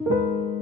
you